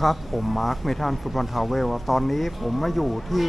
ครับ ผมมาร์คเมทันฟุตบอลทาวเวลตอนนี้ผมมาอยู่ที่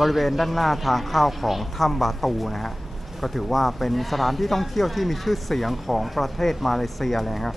บริเวณด้านหน้าทางเข้าของถ้ำบาตูนะฮะ ก็ถือว่าเป็นสถานที่ท่องเที่ยวที่มีชื่อเสียงของประเทศมาเลเซียเลยครับ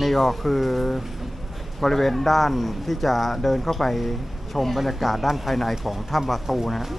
นี่ก็คือบริเวณด้านที่จะเดินเข้าไปชมบรรยากาศด้านภายในของถ้ำบาตูนะฮะ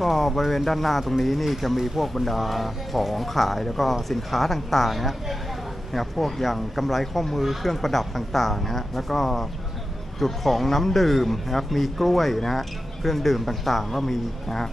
ก็บริเวณด้านหน้าตรงนี้นี่จะมีพวกบรรดาของขายแล้วก็สินค้าต่างๆนะฮะเนี่ยพวกอย่างกำไรข้อมือเครื่องประดับต่างๆนะฮะแล้วก็ จุดของน้ำดื่มนะครับ มีกล้วยนะฮะเครื่องดื่มต่างๆ ก็มีนะฮะ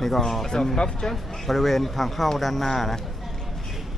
นี่ก็เป็นบริเวณทางเข้าด้านหน้านะ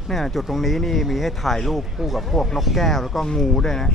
เนี่ยจุดตรงนี้นี่มีให้ถ่ายรูปคู่กับพวกนกแก้วแล้วก็งูด้วยนะ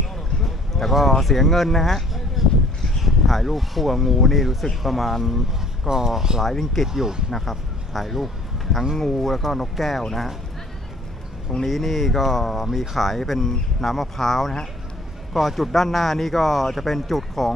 แต่ก็เสียเงินนะฮะถ่ายรูปคู่กับงูนี่รู้สึกประมาณก็หลายริงกิตอยู่นะครับ ถ่ายรูปทั้งงูแล้วก็นกแก้วนะฮะตรงนี้นี่ก็มีขายเป็นน้ำมะพร้าวนะฮะ ก็จุดด้านหน้านี่ก็จะเป็นจุดของ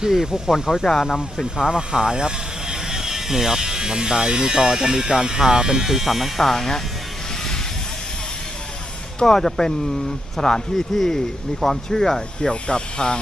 ที่ผู้คนเขาจะนำสินค้ามาขายครับนี่ครับบันไดนี่ก็จะมีการทาเป็นสีสันต่างๆฮะก็จะเป็นสถานที่ที่มีความเชื่อเกี่ยวกับทาง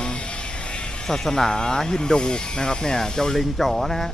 ศาสนาฮินดูนะครับเนี่ยเจ้าลิงจ๋อนะฮะ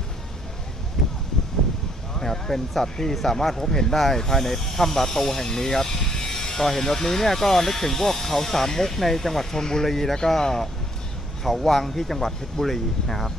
นะครับเป็นสัตว์ที่สามารถพบเห็นได้ภายในถ้ำบาโตแห่งนี้ครับ ก็เห็นแบบนี้เนี่ยก็นึกถึงพวกเขาสามมุกในจังหวัดชนบุรี แล้วก็เขาวังที่จังหวัดเพชรบุรีนะครับ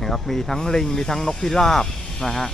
นะครับมีทั้งลิงมีทั้งนกพิราบนะฮะ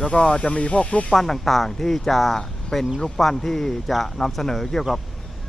แล้วก็จะมีพวกรูปปั้นต่างๆ ที่จะเป็นรูปปั้นที่จะนำเสนอเกี่ยวกับ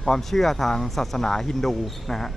ความเชื่อทางศาสนาฮินดูนะฮะ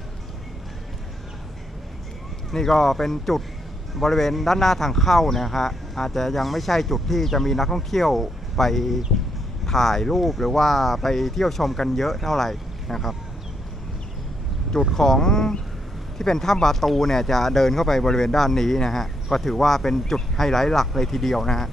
นี่ก็เป็นจุดบริเวณด้านหน้าทางเข้านะฮะอาจจะยังไม่ใช่จุดที่จะมีนักท่องเที่ยว ไปถ่ายรูปหรือว่าไปเที่ยวชมกันเยอะเท่าไหร่นะครับ จุดของที่เป็นถ้ำบาตูเนี่ยจะเดินเข้าไปบริเวณด้านนี้นะฮะก็ถือว่าเป็นจุดไฮไลท์หลักเลยทีเดียวนะฮะ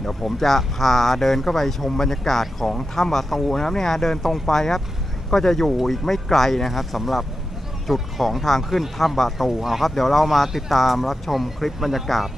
เดี๋ยวผมจะพาเดินเข้าไปชมบรรยากาศของถ้ำบาตูนะครับเนี่ยเดินตรงไปครับ ก็จะอยู่อีกไม่ไกลนะครับสำหรับจุดของทางขึ้นถ้ำบาตูเอาครับ เดี๋ยวเรามาติดตามรับชมคลิปบรรยากาศ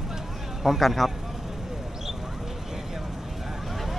พร้อมกันครับ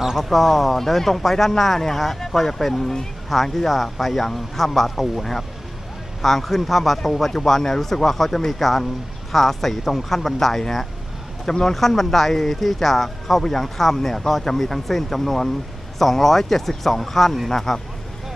เอาครับก็เดินตรงไปด้านหน้าเนี่ยฮะก็จะเป็นทางที่จะไปยังถ้ำบาตูนะครับ ทางขึ้นถ้ำบาตูปัจจุบันเนี่ยรู้สึกว่าเขาจะมีการทาสีตรงขั้นบันไดนะฮะจำนวนขั้นบันไดที่จะเข้าไปยังถ้ำเนี่ยก็จะมีทั้งสิ้นจำนวน 272 ขั้นนะครับ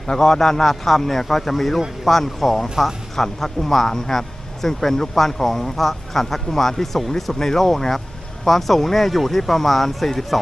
แล้วก็ด้านหน้าถ้ำเนี่ยก็จะมีรูปปั้นของพระขันทกุมารครับซึ่งเป็นรูปปั้นของพระขันทกุมารที่สูงที่สุดในโลกนะครับ ความสูงเนี่ยอยู่ที่ประมาณ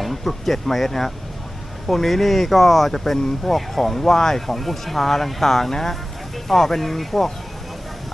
42.7 เมตรนะครับพวกนี้นี่ก็จะเป็นพวกของไหว้ของบูชาต่างๆนะฮะก็เป็นพวก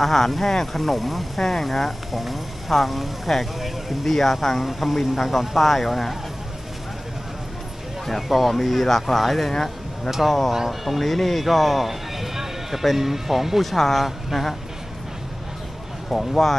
อาหารแห้งขนมแห้งนะฮะของทางแขกอินเดียทางทมินทางตอนใต้เขานะเนี่ยก็มีหลากหลายเลยนะฮะแล้วก็ตรงนี้นี่ก็จะเป็นของบูชานะฮะของไหว้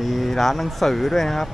มีร้านหนังสือด้วยนะครับ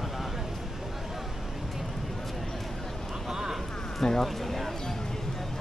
นี่ครับ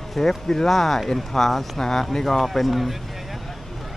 เคฟวิลล่าเอ็นทรานส์นะฮะนี่ก็เป็น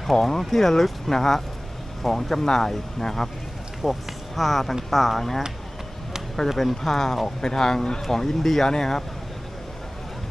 ของที่ระลึกนะฮะของจำหน่ายนะครับพวกผ้าต่างๆนะฮะก็จะเป็นผ้าออกไปทางของอินเดียเนี่ยครับ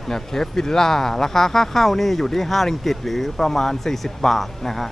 เนี่ยเคฟวิลล่าราคาค่าเข้านี่อยู่ที่ 5 ริงกิตหรือประมาณ 40 บาทนะฮะ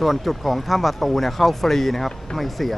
ส่วนจุดของถ้ำประตูเนี่ยเข้าฟรีนะครับ ไม่เสีย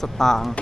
สตางค์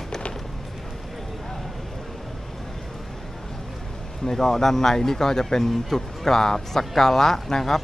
นี่ก็ด้านในนี่ก็จะเป็นจุดกราบสักการะนะครับ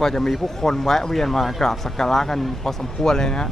ก็จะมีผู้คนแวะเวียนมากราบสักการะกันพอสมควรเลยนะฮะ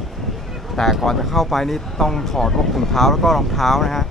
แต่ก่อนจะเข้าไปนี่ต้องถอดพวกถุงเท้าแล้วก็รองเท้านะฮะ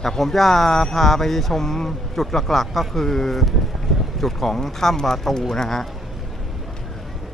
แต่ผมจะพาไปชมจุดหลักๆก็คือจุดของถ้ำบาตูนะฮะ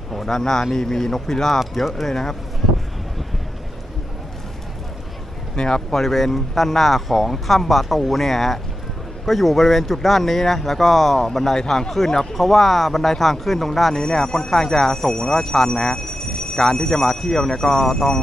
โอ้ด้านหน้านี่มีนกพิราบเยอะเลยนะครับนี่ครับบริเวณด้านหน้าของถ้ำบาตูเนี่ยฮะ ก็อยู่บริเวณจุดด้านนี้นะแล้วก็บันไดทางขึ้นครับเขาว่าบันไดทางขึ้นตรงด้านนี้เนี่ยค่อนข้างจะสูงแล้วก็ชันนะฮะการที่จะมาเที่ยวเนี่ยก็ต้อง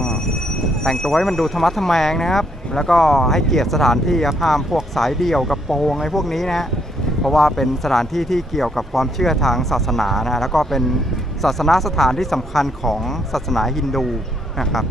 แต่งตัวให้มันดูธรรมะทแมงนะครับ แล้วก็ให้เกียรติสถานที่ห้ามพวกสายเดี่ยวกระโปรงอะไรพวกนี้นะเพราะว่าเป็นสถานที่ที่เกี่ยวกับความเชื่อทางศาสนานะแล้วก็เป็นศาสนาสถานที่สำคัญของศาสนาฮินดูนะครับ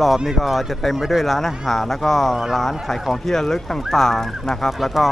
รอบๆนี่ก็จะเต็มไปด้วยร้านอาหารแล้วก็ร้านขายของที่ระลึกต่างๆนะครับ แล้วก็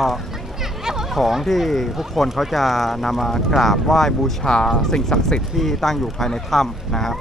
ของที่ผู้คนเขาจะนำมากราบไหว้บูชา สิ่งศักดิ์สิทธิ์ที่ตั้งอยู่ภายในถ้ำนะครับ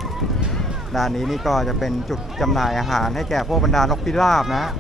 ด้านนี้นี่ก็จะเป็นจุดจำหน่ายอาหารให้แก่พวกบรรดานกพิราบนะ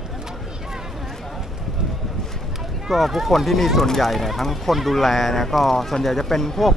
ก็ผู้คนที่นี่ส่วนใหญ่เนี่ยทั้งคนดูแลนะก็ส่วนใหญ่จะเป็นพวก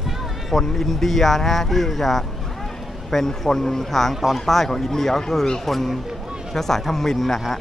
คนอินเดียนะฮะที่จะ เป็นคนทางตอนใต้ของอินเดียก็คือคนเชื้อสายทมินนะฮะ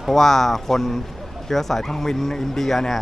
เพราะว่าคนเชื้อสายทมมินอินเดียเนี่ย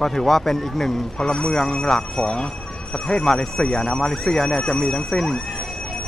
ก็ถือว่าเป็นอีกหนึ่งพลเมืองหลักของประเทศมาเลเซียนะมาเลเซียเนี่ยจะมีทั้งสิ้น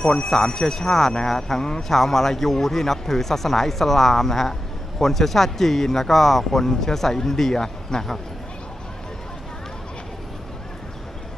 คนสามเชื้อชาตินะฮะทั้งชาวมาลายูที่นับถือศาสนาอิสลามนะฮะคนเชื้อชาติจีนแล้วก็คนเชื้อสายอินเดียนะครับ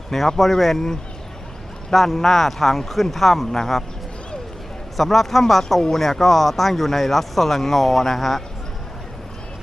นี่ครับบริเวณ ด้านหน้าทางขึ้นถ้ำนะครับสำหรับถ้ำบาตูเนี่ยก็ตั้งอยู่ในรัฐสลังงอนะฮะ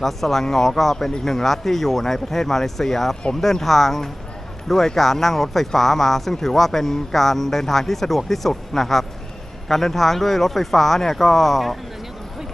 รัฐสลังงอก็เป็นอีกหนึ่งรัฐที่อยู่ในประเทศมาเลเซีย ผมเดินทางด้วยการนั่งรถไฟฟ้ามา ซึ่งถือว่าเป็นการเดินทางที่สะดวกที่สุดนะครับ การเดินทางด้วยรถไฟฟ้าเนี่ยก็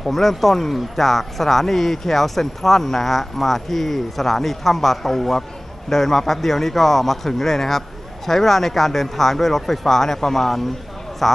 ผมเริ่มต้นจากสถานีเคลเซนทรัลนะฮะมาที่สถานีถ้ำบาตูครับเดินมาแป๊บเดียวนี่ก็มาถึงเลยนะครับ ใช้เวลาในการเดินทางด้วยรถไฟฟ้าเนี่ยประมาณ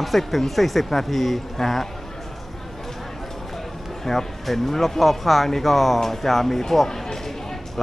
30-40 นาทีนะฮะนะครับเห็นรอบๆข้างนี่ก็จะมีพวก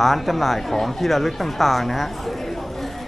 ร้านจำหน่ายของที่ระลึกต่างๆนะฮะ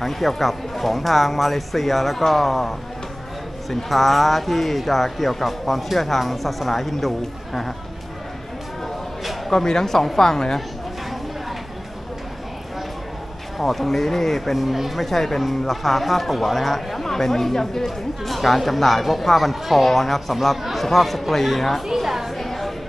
ทั้งเกี่ยวกับของทางมาเลเซียแล้วก็สินค้าที่จะเกี่ยวกับความเชื่อทางศาสนาฮินดูนะฮะก็มีทั้งสองฝั่งเลยนะ อ๋อตรงนี้นี่เป็นไม่ใช่เป็นราคาค่าตั๋วนะฮะ เป็นการจำหน่ายพวกผ้าบันคอนะครับสำหรับสุภาพสตรีนะฮะ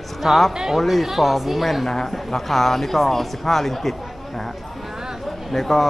Scarf only for women นะฮะ ราคานี่ก็ 15 ลิงกิตนะฮะนี่ก็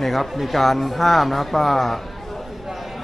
นี่ครับมีการห้ามนะครับว่า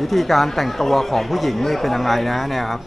วิธีการแต่งตัวของผู้หญิงนี่เป็นยังไงนะเนี่ยครับ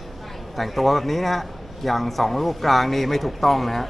แต่งตัวแบบนี้นะฮะอย่างสองรูปกลางนี่ไม่ถูกต้องนะฮะ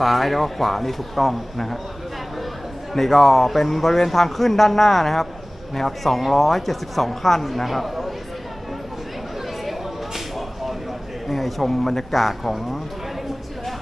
ซ้ายแล้วก็ขวานี่ถูกต้องนะฮะ นี่ก็เป็นบริเวณทางขึ้นด้านหน้านะครับนะครับ 272 ขั้นนะครับนี่ให้ชมบรรยากาศของ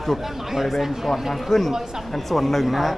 จุดบริเวณก่อนทางขึ้นกันส่วนหนึ่งนะฮะ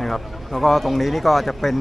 นะครับแล้วก็ตรงนี้นี่ก็จะเป็น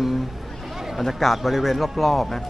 บรรยากาศบริเวณรอบๆนะ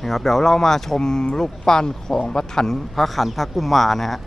นะครับเดี๋ยวเรามาชมรูปปั้นของพระถันพระขันทกุมารนะฮะ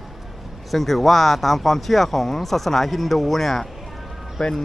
ซึ่งถือว่าตามความเชื่อของศาสนาฮินดูเนี่ยเป็น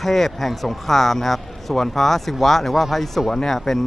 เทพแห่งสงครามนะครับ ส่วนพระศิวะหรือว่าพระอิศวรเนี่ยเป็น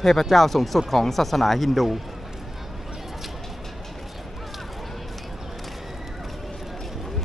เทพเจ้าสูงสุดของศาสนาฮินดู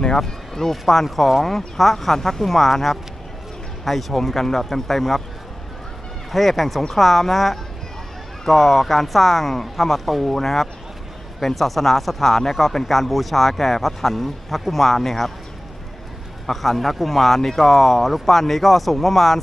นะครับรูปปั้นของพระขันทกุมารครับ ให้ชมกันแบบเต็มๆครับ เทพแห่งสงครามนะฮะก็การสร้างธรรมตูนะครับ เป็นศาสนาสถานเนี่ยก็เป็นการบูชาแก่พระถันทักกุมารเนี่ยครับพระขันทักกุมารนี่ก็รูปปั้นนี้ก็สูงประมาณ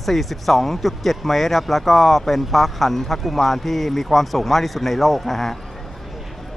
42.7 เมตรครับแล้วก็เป็นพระขันทักุมารที่มีความสูงมากที่สุดในโลกนะฮะ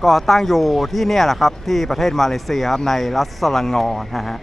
ก็ตั้งอยู่ที่เนี่ยแหละครับที่ประเทศมาเลเซียครับในรัฐสลังงอนะฮะ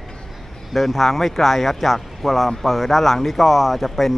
เดินทางไม่ไกลครับจากกัวลาลัมเปอร์ด้านหลังนี่ก็จะเป็น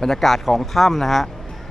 บรรยากาศของถ้ำนะฮะ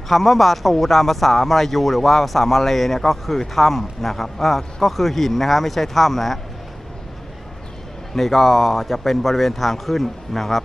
คำว่าบาตูตามภาษามาลายูหรือว่าภาษามาเลเนี่ยก็คือถ้ำนะครับเออก็คือหินนะฮะไม่ใช่ถ้ำนะฮะนี่ก็จะเป็นบริเวณทางขึ้นนะครับ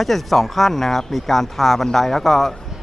272 ขั้นนะครับ มีการทาบันไดแล้วก็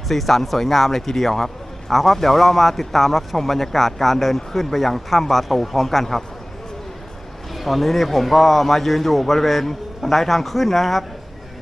สีสันสวยงามเลยทีเดียวครับ เอาครับ เดี๋ยวเรามาติดตามรับชมบรรยากาศการเดินขึ้นไปยังถ้ำบาตูพร้อมกันครับ ตอนนี้นี่ผมก็มายืนอยู่บริเวณบันไดทางขึ้นนะครับ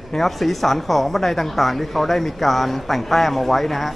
นี่ครับสีสันของบันไดต่างๆ ที่เขาได้มีการแต่งแต้มเอาไว้นะฮะ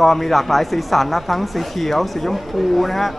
ก็มีหลากหลายสีสันนะครับทั้งสีเขียว สีชมพูนะฮะ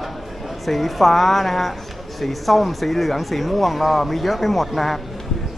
สีฟ้านะฮะสีส้ม สีเหลือง สีม่วงก็มีเยอะไปหมดนะครับ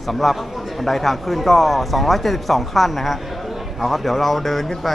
สำหรับบันไดทางขึ้นก็ 272 ขั้นนะฮะเอาครับเดี๋ยวเราเดินขึ้นไป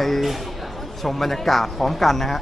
ชมบรรยากาศพร้อมกันนะฮะ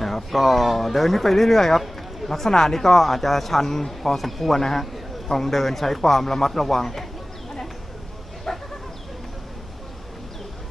นะครับก็เดินขึ้นไปเรื่อยๆครับลักษณะนี้ก็อาจจะชันพอสมควรนะฮะต้องเดินใช้ความระมัดระวัง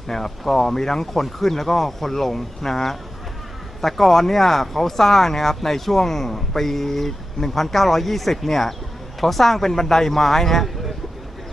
นะครับก็มีทั้งคนขึ้นแล้วก็คนลงนะฮะแต่ก่อนเนี่ยเขาสร้างนะครับในช่วงปี 1920 เนี่ยเขาสร้างเป็นบันไดไม้นะฮะ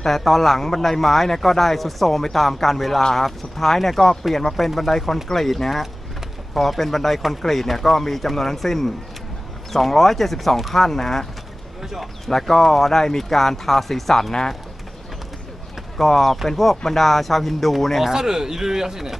แต่ตอนหลังบันไดไม้เนี่ยก็ได้สุดโทมไปตามการเวลาครับสุดท้ายเนี่ยก็เปลี่ยนมาเป็นบันไดคอนกรีตนะฮะพอเป็นบันไดคอนกรีตเนี่ยก็มีจำนวนทั้งสิ้น 272 ขั้นนะฮะแล้วก็ได้มีการทาสีสันนะฮะ ก็เป็นพวกบรรดาชาวฮินดูเนี่ยฮะ.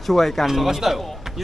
ช่วยกัน.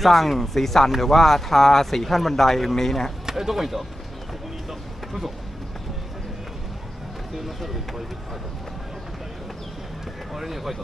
สร้างสีสันหรือว่าทาสีขั้นบันไดตรงนี้นะฮะ 에, 너 가.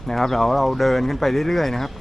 นะครับเดี๋เราเดินขึ้นไปเรื่อยๆนะครับ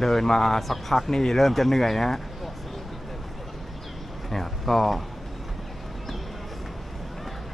เดินมาสักพักนี่เริ่มจะเหนื่อยนะฮะเนี่ยครับก็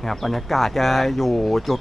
เนี่ยบรรยากาศจะอยู่จุด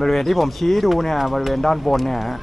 บริเวณที่ผมชี้ดูเนี่ยบริเวณด้านบนเนี่ยฮะ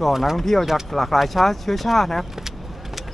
ก็นักท่องเที่ยวจากหลากหลายชาติเชื้อชาตินะครับ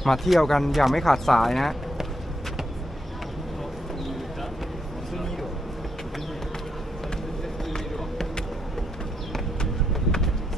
มาเที่ยวกันอย่างไม่ขาดสายนะ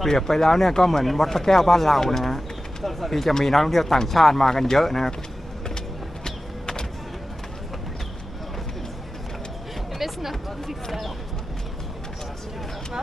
เปรียบไปแล้วเนี่ยก็เหมือนวัดพระแก้วบ้านเรานะฮะที่จะมีนักท่องเที่ยวต่างชาติมากันเยอะนะครับ Men snabbt fixa det. Va?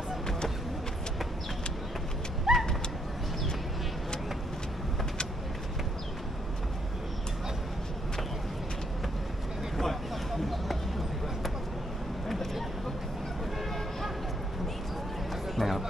นะครับ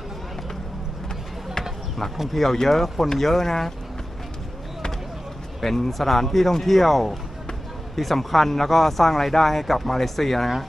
นักท่องเที่ยวเยอะคนเยอะนะ เป็นสถานที่ท่องเที่ยวที่สำคัญแล้วก็สร้างรายได้ให้กับมาเลเซียนะ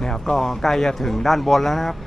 เนี่ยก็ใกล้จะถึงด้านบนแล้วนะครับ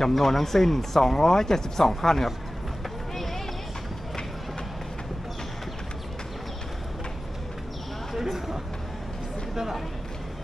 จำนวนทั้งสิ้น 272ขั้นครับ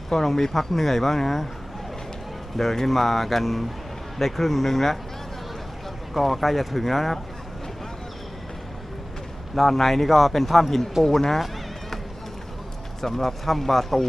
ก็ต้องมีพักเหนื่อยบ้างนะ เดินขึ้นมากันได้ครึ่งหนึ่งแล้ว ก็ใกล้จะถึงแล้วนะครับ ด้านในนี่ก็เป็นถ้ำหินปูนนะฮะสำหรับถ้ำบาตู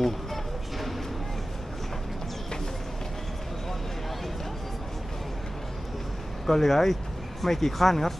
ก็เหลือไม่กี่ขั้นครับ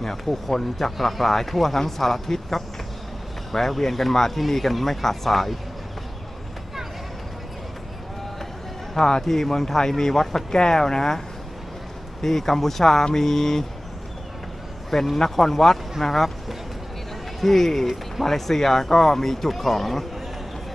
เนี่ยผู้คนจากหลากหลายทั่วทั้งสารทิศครับ วะเวียนกันมาที่นี่กันไม่ขาดสาย ถ้าที่เมืองไทยมีวัดพระแก้วนะฮะ ที่กัมพูชามีเป็นนครวัดนะครับ ที่มาเลเซียก็มีจุดของ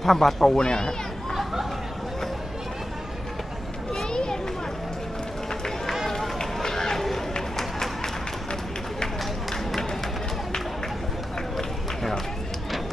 ถ้ำบาโตเนี่ยฮะเนี่ย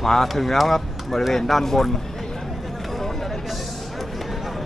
มาถึงแล้วครับบริเวณด้านบน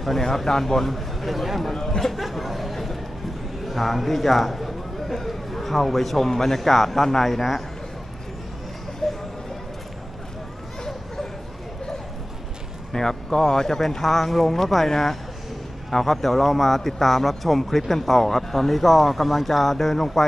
ก็เนี่ยครับด้านบน ทางที่จะเข้าไปชมบรรยากาศด้านในนะฮะครับก็จะเป็นทางลงเข้าไปนะฮะเอาครับเดี๋ยวเรามาติดตามรับชมคลิปกันต่อครับ ตอนนี้ก็กำลังจะเดินลงไป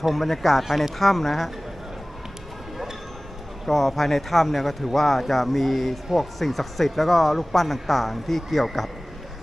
ชมบรรยากาศภายในถ้ำนะฮะ ก็ภายในถ้ำเนี่ยก็ถือว่าจะมีพวกสิ่งศักดิ์สิทธิ์แล้วก็รูปปั้นต่างๆ ที่เกี่ยวกับ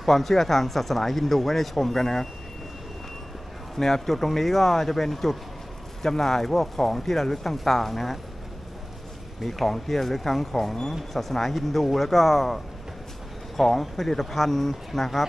ความเชื่อทางศาสนาฮินดูให้ได้ชมกันนะครับเนี่ยครับจุดตรงนี้ก็จะเป็นจุดจำหน่ายพวกของที่ระลึกต่างๆนะฮะมีของที่ระลึกทั้งของศาสนาฮินดูแล้วก็ของผลิตภัณฑ์นะครับ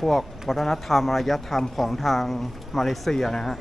พวกวัฒนธรรมอารยธรรมของทางมาเลเซียนะฮะ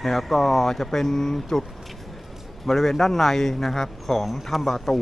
เนี่ยครับก็จะเป็นจุด บริเวณด้านในนะครับของถ้ำบาตู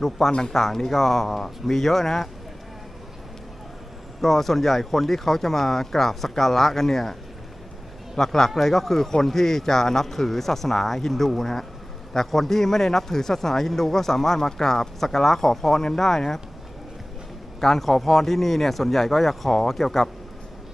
รูปปั้นต่างๆ นี่ก็มีเยอะนะฮะก็ส่วนใหญ่คนที่เขาจะมากราบสักการะกันเนี่ยหลักๆเลยก็คือคนที่จะนับถือศาสนาฮินดูนะฮะแต่คนที่ไม่ได้นับถือศาสนาฮินดูก็สามารถมากราบสักการะขอพรกันได้นะครับ การขอพรที่นี่เนี่ยส่วนใหญ่ก็จะขอเกี่ยวกับ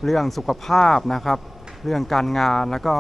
เรื่องสุขภาพนะครับ เรื่องการงานแล้วก็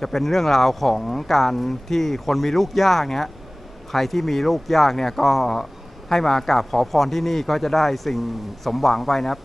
จะเป็นเรื่องราวของการที่คนมีลูกยากเนี่ยใครที่มีลูกยากเนี่ยก็ให้มากราบขอพรที่นี่ก็จะได้สิ่งสมหวังไปนะครับ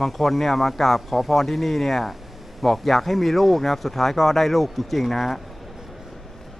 บางคนเนี่ยมากราบขอพรที่นี่เนี่ยบอกอยากให้มีลูกนะครับ สุดท้ายก็ได้ลูกจริงๆนะฮะ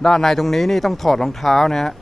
ด้านในตรงนี้นี่ต้องถอดรองเท้านะฮะ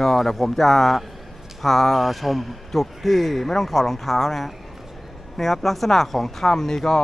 ก็เดี๋ยวผมจะพาชมจุดที่ไม่ต้องถอดรองเท้านะฮะนี่ครับลักษณะของถ้ำนี่ก็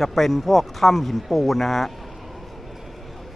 จะเป็นพวกถ้ำหินปูนนะฮะ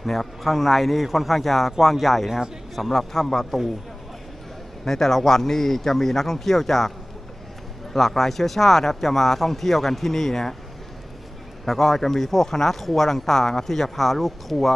เนี่ยครับข้างในนี่ค่อนข้างจะกว้างใหญ่นะครับสำหรับถ้ำบาตู ในแต่ละวันนี่จะมีนักท่องเที่ยวจากหลากหลายเชื้อชาติครับจะมาท่องเที่ยวกันที่นี่นะฮะแล้วก็จะมีพวกคณะทัวร์ต่างๆครับที่จะพาลูกทัวร์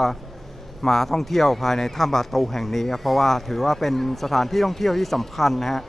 มาท่องเที่ยวภายในถ้ำบาตูแห่งนี้ครับเพราะว่าถือว่าเป็นสถานที่ท่องเที่ยวที่สำคัญนะฮะ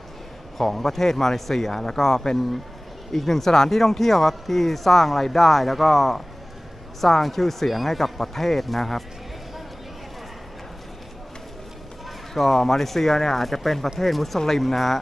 ของประเทศมาเลเซีย แล้วก็เป็น อีกหนึ่งสถานที่ท่องเที่ยวครับที่สร้างรายได้แล้วก็สร้างชื่อเสียงให้กับประเทศนะครับ ก็มาเลเซียเนี่ยอาจจะเป็นประเทศมุสลิมนะฮะ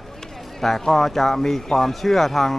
แต่ก็จะมีความเชื่อทาง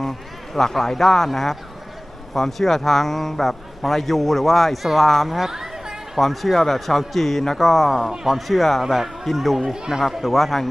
หลากหลายด้านนะครับ ความเชื่อทางแบบมาลายูหรือว่าอิสลามนะครับ ความเชื่อแบบชาวจีนแล้วก็ความเชื่อแบบฮินดูนะครับ หรือว่าทาง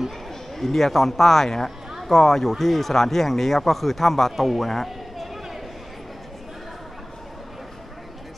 อินเดียตอนใต้นะฮะ ก็อยู่ที่สถานที่แห่งนี้ครับก็คือถ้ำบาตูนะฮะ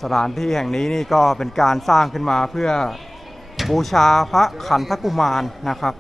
สถานที่แห่งนี้นี่ก็เป็นการสร้างขึ้นมาเพื่อบูชาพระขันธกุมารนะครับ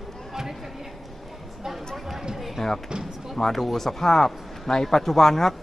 นะครับ มาดูสภาพในปัจจุบันครับ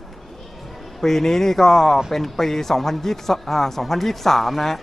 ปีนี้นี่ก็เป็นปี 2020อ่า2023 นะฮะ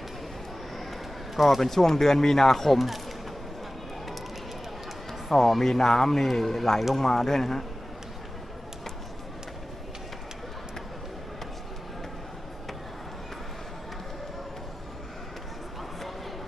ก็เป็นช่วงเดือนมีนาคม ก็มีน้ำนี่ไหลลงมาด้วยนะฮะ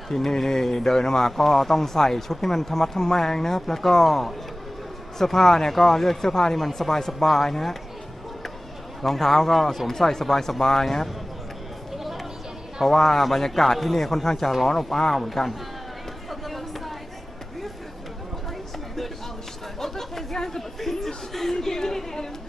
ที่นี่นี่เดินออกมาก็ต้องใส่ชุดที่มันธรรมัดทำแมงนะครับ แล้วก็เสื้อผ้าเนี่ยก็เลือกเสื้อผ้าที่มันสบายๆนะฮะรองเท้าก็สวมใส่สบายๆนะครับ เพราะว่าบรรยากาศที่นี่ค่อนข้างจะร้อนอบอ้าวเหมือนกัน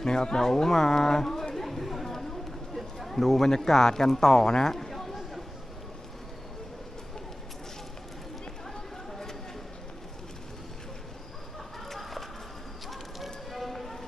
นี่ครับเดี๋ยวมา ดูบรรยากาศกันต่อนะฮะ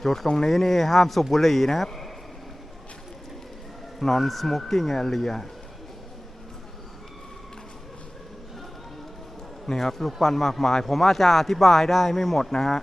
จุดตรงนี้นี่ห้ามสูบบุหรี่นะครับ non smoking area นี่ครับรูปปั้นมากมาย ผมอาจจะอธิบายได้ไม่หมดนะฮะ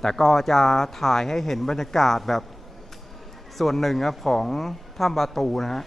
แต่ก็จะถ่ายให้เห็นบรรยากาศแบบส่วนหนึ่งครับของถ้ำบาตูนะฮะ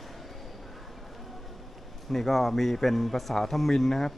นี่ก็มีเป็นภาษาทมินนะครับ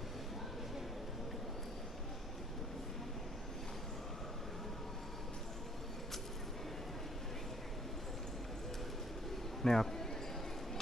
เนี่ยครับ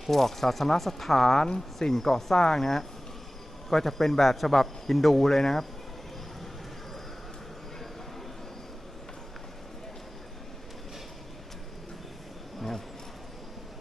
พวกศาสนสถานสิ่งก่อสร้างนะฮะ ก็จะเป็นแบบฉบับฮินดูเลยนะครับนะครับ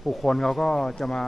ผู้คนเขาก็จะมา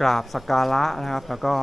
กราบสักการะนะครับ แล้วก็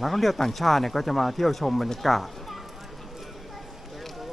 นักท่องเที่ยวต่างชาติเนี่ยก็จะมาเที่ยวชมบรรยากาศ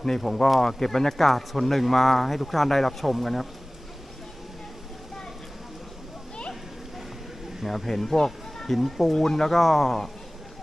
นี่ผมก็เก็บบรรยากาศส่วนหนึ่งมาให้ทุกท่านได้รับชมกันครับเนี่ยครับเห็นพวกหินปูนแล้วก็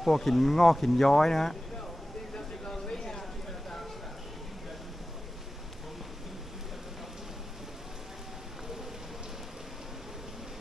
พวกหินงอกหินย้อยนะฮะ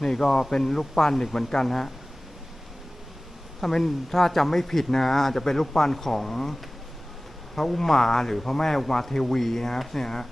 นี่ก็เป็นรูปปั้นอีกเหมือนกันฮะ ถ้าเป็นถ้าจำไม่ผิดนะอาจจะเป็นรูปปั้นของพระอุมาหรือพระแม่อุมาเทวีนะครับเนี่ยฮะ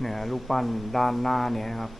เนี่ยรูปปั้นด้านหน้าเนี่ยนะครับ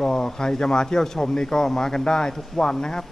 ก็ใครจะมาเที่ยวชมนี่ก็มากันได้ทุกวันนะครับ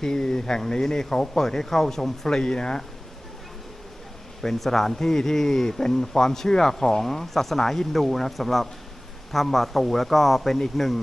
ที่แห่งนี้นี่เขาเปิดให้เข้าชมฟรีนะฮะ เป็นสถานที่ที่เป็นความเชื่อของศาสนาฮินดูนะครับสำหรับถ้ำบาตูแล้วก็เป็นอีกหนึ่ง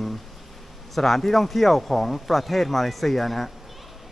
สถานที่ท่องเที่ยวของประเทศมาเลเซียนะฮะ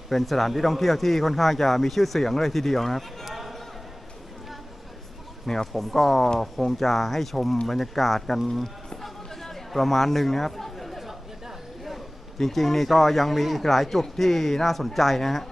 เป็นสถานที่ท่องเที่ยวที่ค่อนข้างจะมีชื่อเสียงเลยทีเดียวนะครับเนี่ยครับผมก็คงจะให้ชมบรรยากาศกันประมาณหนึ่งนะครับ จริงๆนี่ก็ยังมีอีกหลายจุดที่น่าสนใจนะฮะ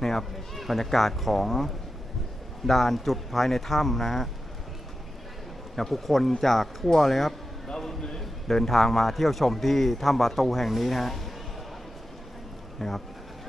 นี่ครับบรรยากาศของ ด่านจุดภายในถ้ำนะฮะผู้คนจากทั่วเลยครับ เดินทางมาเที่ยวชมที่ถ้ำบาตูแห่งนี้นะฮะนี่ครับ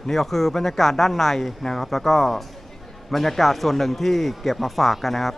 นี่ก็คือบรรยากาศด้านในนะครับ แล้วก็บรรยากาศส่วนหนึ่งที่เก็บมาฝากกันนะครับ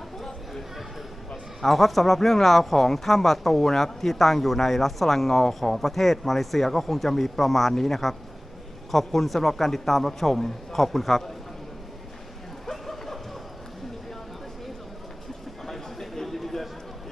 เอาครับสำหรับเรื่องราวของถ้ำบาตูนะครับที่ตั้งอยู่ในรัสลังงอของประเทศมาเลเซียก็คงจะมีประมาณนี้นะครับ ขอบคุณสำหรับการติดตามรับชม ขอบคุณครับ